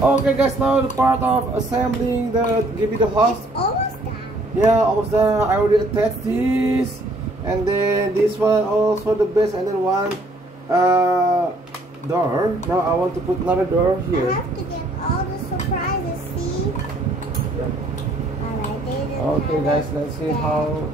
Okay guys, now the part of assembling the give you the house. Almost done. Yeah, almost done. I already attached this. And then this one also the best and then one uh door. Now I want to put another door here. I have to get all the surprises, see? Yeah. Alright, they didn't Okay guys, let's see how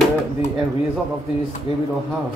the, the end result of this baby doll house.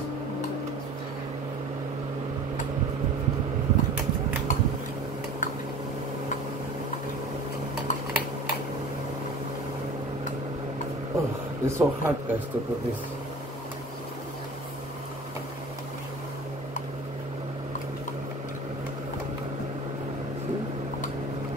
It's so hard guys to put this.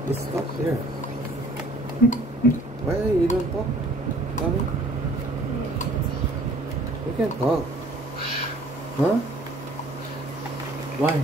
It's stuck there. Why you don't talk? Mommy? You can talk. Huh? Why?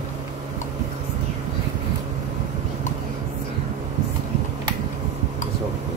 It's okay.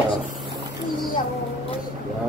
Uh,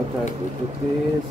now try to put this.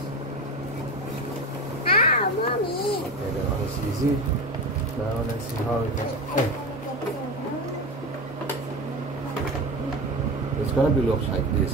Ah, mommy. Okay, that one is easy. Now let's see how it can. Hey, it's gonna be looks like this.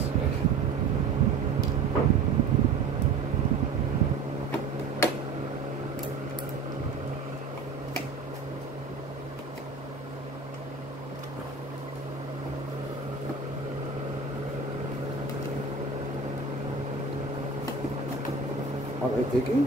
Are you taking?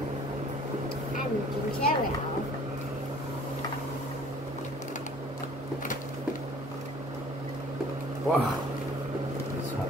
I'm eating cereal. Wow, it's hot.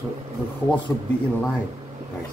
So the hole should be in line, guys.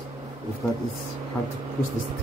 If not, it's hard to push the stick.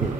in.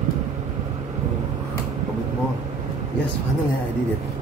Oh, a bit more. Yes, finally I did it.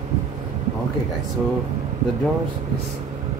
Okay, guys. So the doors is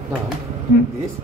done. Like this.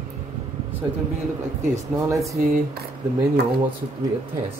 So it will be look like this. Now let's see the menu. What should we attach?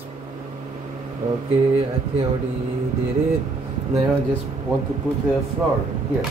Okay, I think I already did it. Now I just want to put the floor here.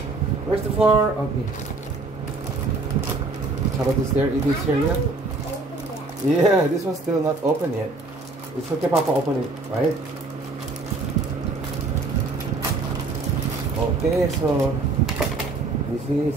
Where's the floor? Okay. Carrot is there. It is here, yeah? Yeah, this one's still not open yet. It's okay, Papa, open it, right? Okay, so this is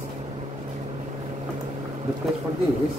the place for this.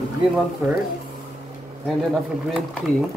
The green one first, and then after green, pink.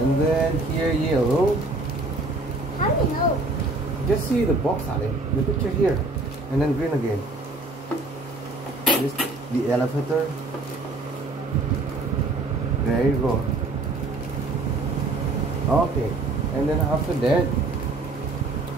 And then here yellow. How do you know? Just see the box, Ali. The picture here. And then green again. This the elevator. There you go. Okay. And then after that,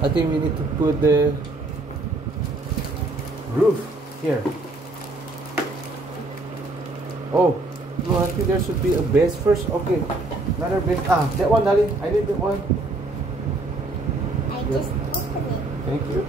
I think we need to put the roof here. Oh, no, I think there should be a base first. Okay. Another base. Ah, that one, Dali. I need that one. I Yep. just opened it. Thank you.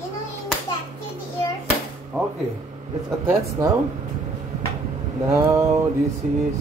You know you need that kid ears. Okay, it's attached now. Now this is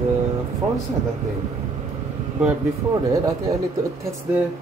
the front side, I think. But before that, I think I need to attach the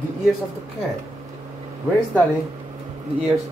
the ears of the cat. Where is darling? The ears.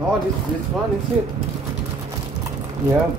Oh, this this one is it. Yeah.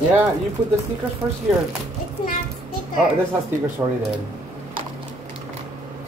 Yeah, you put the stickers first here. It's not sticker. Oh, that's not sticker, sorry then.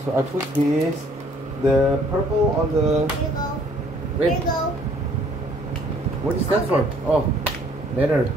So I put this, the purple on the, Here you go. Wait. Here you go. what is that for? Oh, better.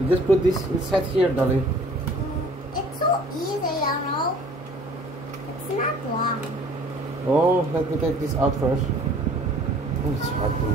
You just put this inside here, darling. Mm, It's so easy, you know. It's not long. Oh, let me take this out first. Oh, it's hard to.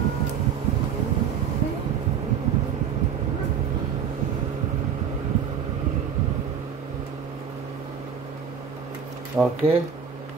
Okay,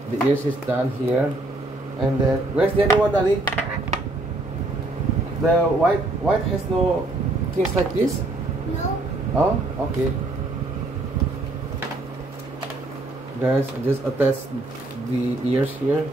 the ears is done here. And then, where's the other one, darling? The white, white has no things like this? No. Oh, okay. guys I just attach the ears here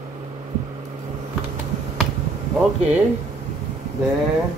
okay then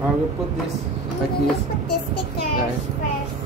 I will put this like I'm this put the stickers Guys. first.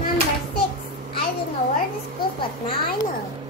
Number six. I don't know where this goes, but now I know.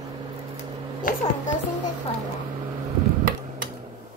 This one goes in the toilet.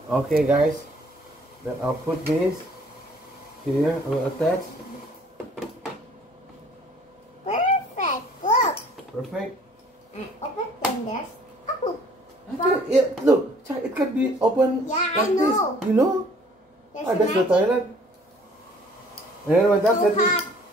okay guys then I'll put this here I will attach Perfect. Look. perfect I open then there's a poop. okay yeah look it can be open Yeah, I like know. this you know There's a that's the toilet and when that's So it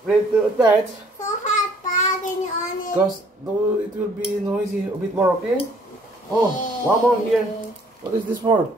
ready to attach So hot. Can you on it? Because though it will be noisy a bit more, okay? Oh, one more here. What is this for?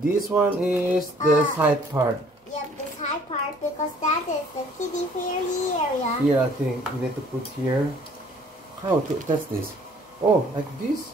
This one is the Uh, side part. Yep, this high part because that is the kitty fairy area. Here, I think we need to put here. How to attach this? Oh, like this?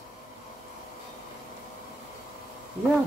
Yeah,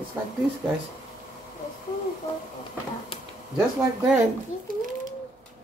it's like this, guys. This one goes up. Just like that.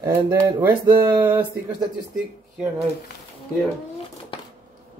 And then, where's the stickers that you stick? Here, right? Here,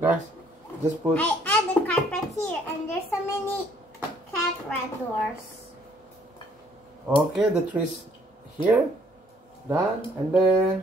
guys. Just put. I add the carpet here, and there's so many cat doors. Okay, the trees here. Done. And then.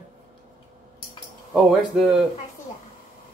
Oh, where's the. Garcia.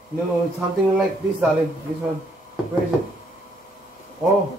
No, it's something like this, darling. This one. Where is it? Oh,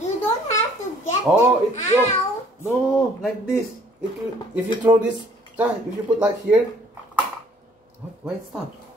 You don't have to get oh, it's out. no, like this. It if you throw this, if you put like here. What? Why it stop?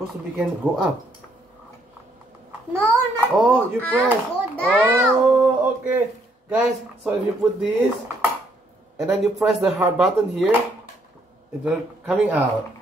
Supposed to be can go up. No, not Oh, you up, press. Down. Oh, okay, guys. So if you put this, and then you press the hard button here, it will coming out.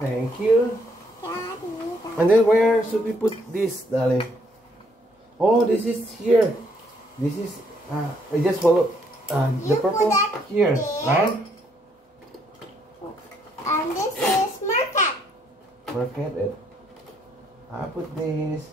Thank you. Daddy, And then where should we put this, darling? Oh, this is here. This is, uh, I just follow uh, the purple here, there. right? And this is. Look at it. I put this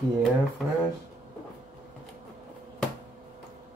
here first.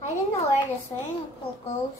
I didn't know where the swimming pool goes.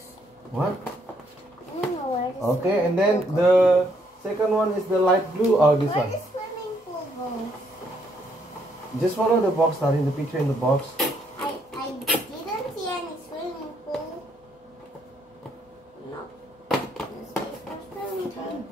What? I don't know where the Okay, and then the second one is the light blue. Oh, this. Where one. the swimming pool goes? Just follow the box, darling. The picture in the box. I I didn't see any swimming pool. No. This is for swimming pool.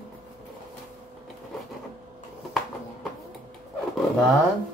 Done.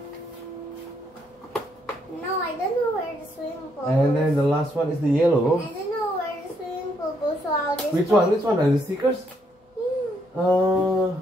No, I don't know where the swimming pool And goes. then the last one is the yellow. I don't know where the swimming pool goes, so I'll just. Which one? Which one are the stickers? Hmm. Uh.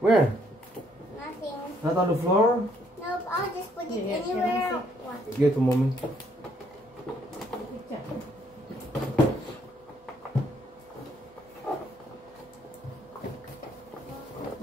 Where? Nothing. Not on the floor? Nope, I'll just put it Yeah, anywhere see? I want. Give it to mommy.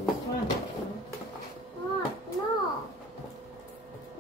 This one. Oh, no.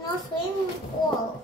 No swimming pool.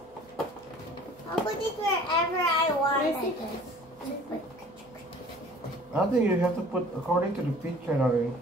I'll put it wherever I want. Where's I it? guess. I think you have to put according to the picture, darling.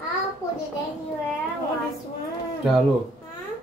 I'll put it anywhere I want. this one. Yeah, look. Huh?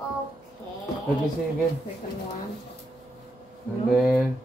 Okay. Let me see again. Second one. And then.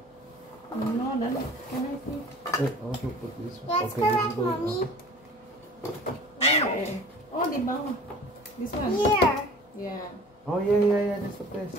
No, then can I see? Wait, I want to put this one. That's Okay, correct, is going up. mommy. Where? Oh, the bawang. This one. Yeah. Yeah. Oh, yeah, yeah, yeah, that's the place.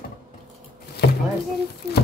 I Nice. didn't see.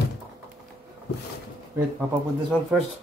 Wait, Papa put this one first.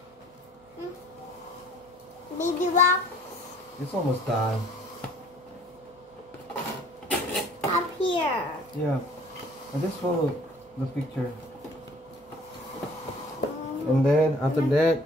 Baby box It's almost done. up here. Yeah. I just follow the picture. Mm, And then after that,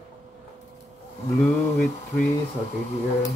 blue with trees. Okay, here.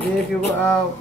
Yeah, if you go out.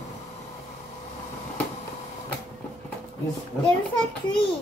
It's, it's There's a tree.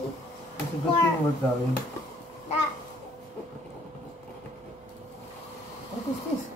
a good thing we're darling. That What is this?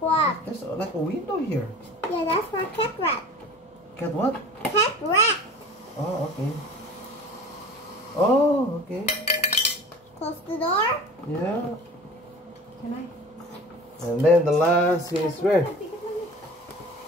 what? There's like a window here. Yeah, that's for cat rat. Cat what? Cat rat. Oh, okay. Oh, okay. Close the door. Yeah. Can I? And then the last is where?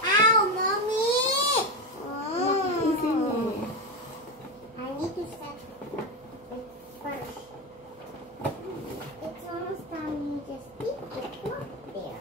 Ow, mommy! I need to first. It's almost time you just it. There.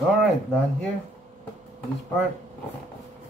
Alright, down here. This part.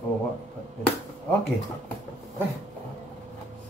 Oh, what? Okay. Ah,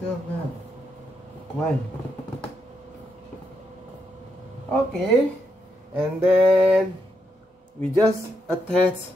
so now, one. Okay. And then we just attach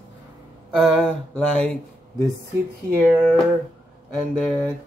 uh like the seat here and then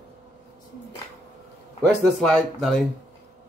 where's the slide darling?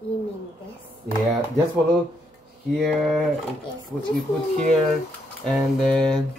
You mean this? yeah just follow here put, this put here and then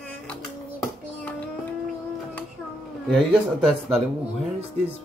yeah you just attach darling. Where is this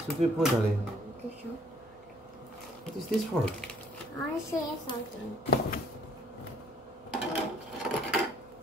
should we put darling? What is this for I want to show you something.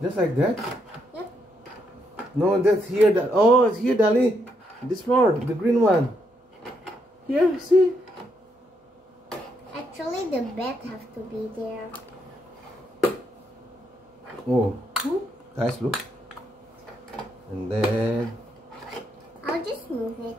just like that Yep. no that's here that oh it's here darling this floor the green one here see Actually, the bed have to be there. Oh, guys, look. And then, I'll just move it.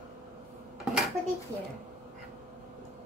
Put it here.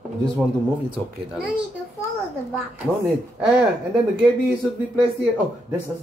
You just want to move, it's okay, darling. No need to follow the box. No need. Ah, and then the Gabby should be placed here. Oh, there's a,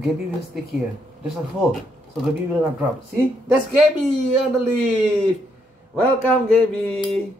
Gabby will stick here. There's a hole, so Gabby will not drop. See? That's Gabby on the leaf. Welcome, Gabby.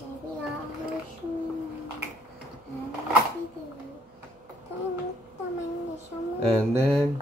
Maybe I'll wish me. I wish you do. Don't let the man be so mean. And then,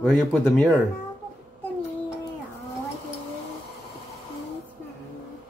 where you put the mirror? Now put the mirror over here. Please, Mama.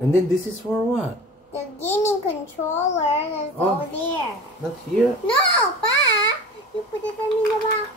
And then this is for what? The gaming controller is Oh. over there. Not here? No, Pa! You put it in the box.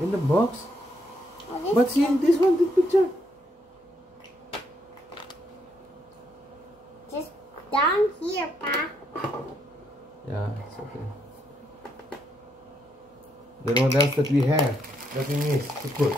In the box? Oh, But see, this one, this picture. Just down here, Pa. Yeah, it's okay. Then what else that we have? We miss to put?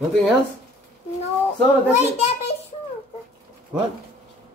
Nothing else? No. So, that's Wait, it. That is true. What?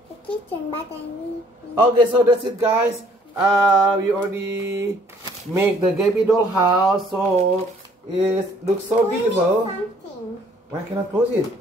The kitchen, but I need. Okay, so that's it, guys. Uh, we already make the Gabby doll house, so it looks so Wait, beautiful. Why can I close it?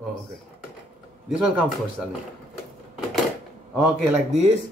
Oh, okay. This one come first, darling. Okay, like this.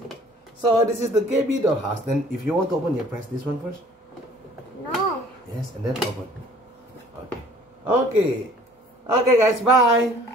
So this is the Gabby doll house. Then, if you want to open, you press this one first. No. Yes, and then open. Okay. Okay. Okay, guys, bye.